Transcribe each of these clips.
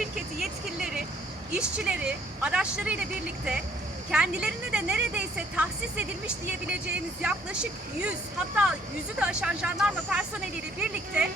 şirketi yetkilileri, işçileri, araçlarıyla birlikte kendilerini de neredeyse tahsis edilmiş diyebileceğimiz yaklaşık 100 hatta yüzü de aşan jandarma personeliyle birlikte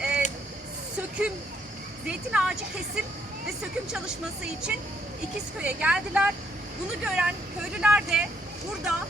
e, söküm, zeytin ağacı kesim ve söküm çalışması için İkizköy'e geldiler. Bunu gören köylüler de burada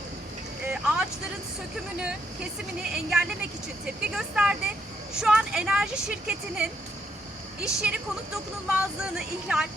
e, ağaçların sökümünü, kesimini engellemek için tepki gösterdi. Şu an enerji şirketinin iş yeri konut dokunulmazlığını ihlal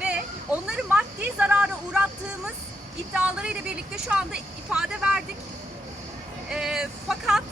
ve onları maddi zarara uğrattığımız iddialarıyla birlikte şu anda ifade verdik. E, fakat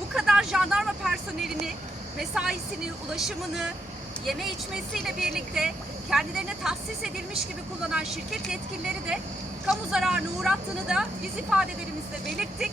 bu kadar jandarma personelini, mesaisini, ulaşımını, yeme içmesiyle birlikte kendilerine tahsis edilmiş gibi kullanan şirket yetkilileri de kamu zararına uğrattığını da biz ifadelerimizde belirttik.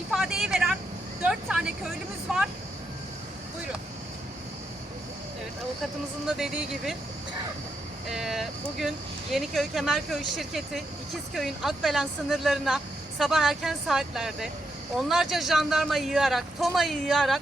İfadeyi veren dört tane köylümüz var. Buyurun. Evet avukatımızın da dediği gibi eee, bugün Yeniköy Kemerköy şirketi İkizköy'ün Akbelen sınırlarına sabah erken saatlerde onlarca jandarma yığarak, tomayı yığarak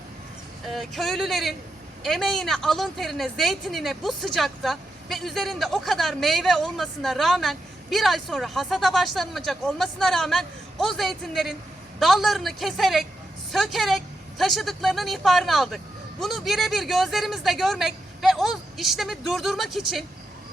eee, köylülerin emeğine, alın terine, zeytinine bu sıcakta ve üzerinde o kadar meyve olmasına rağmen bir ay sonra hasada başlanacak olmasına rağmen o zeytinlerin dallarını keserek, sökerek taşıdıklarının ihbarını aldık. Bunu birebir gözlerimizle görmek ve o işlemi durdurmak için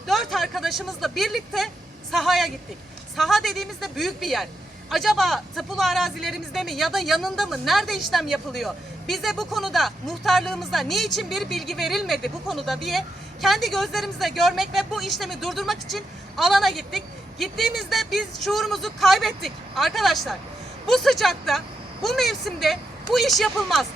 dört arkadaşımızla birlikte sahaya gittik. Saha dediğimizde büyük bir yer. Acaba tapulu arazilerimizde mi ya da yanında mı? Nerede işlem yapılıyor? Bize bu konuda muhtarlığımızda niçin bir bilgi verilmedi bu konuda diye kendi gözlerimizle görmek ve bu işlemi durdurmak için alana gittik. Gittiğimizde biz şuurumuzu kaybettik arkadaşlar. Bu sıcakta, bu mevsimde bu iş yapılmaz.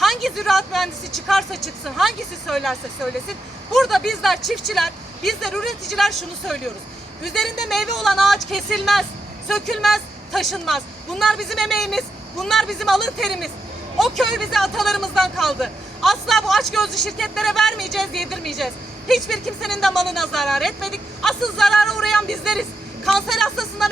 Hangi ziraat mühendisi çıkarsa çıksın, hangisi söylerse söylesin. Burada bizler çiftçiler, bizler üreticiler şunu söylüyoruz. Üzerinde meyve olan ağaç kesilmez, sökülmez, taşınmaz. Bunlar bizim emeğimiz, bunlar bizim alın terimiz. O köy bize atalarımızdan kaldı. Asla bu açgözlü şirketlere vermeyeceğiz, yedirmeyeceğiz. Hiçbir kimsenin de malına zarar etmedik. Asıl zarara uğrayan bizleriz. Kanser hastasından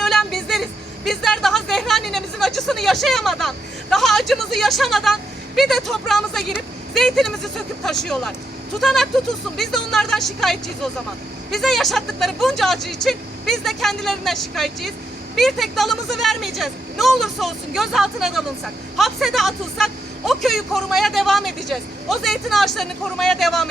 ölen bizleriz. Bizler daha Zehra ninemizin acısını yaşayamadan, daha acımızı yaşamadan bir de toprağımıza girip zeytinimizi söküp taşıyorlar. Tutanak tutulsun. Biz de onlardan şikayetçiyiz o zaman. Bize yaşattıkları bunca acı için biz de kendilerinden şikayetçiyiz. Bir tek dalımızı vermeyeceğiz. Ne olursa olsun gözaltına da alınsak, hapse de atılsak o köyü korumaya devam edeceğiz. O zeytin ağaçlarını korumaya devam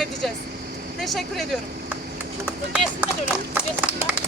edeceğiz. Teşekkür ediyorum.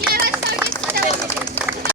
Bir araçlar geçsin devam edelim.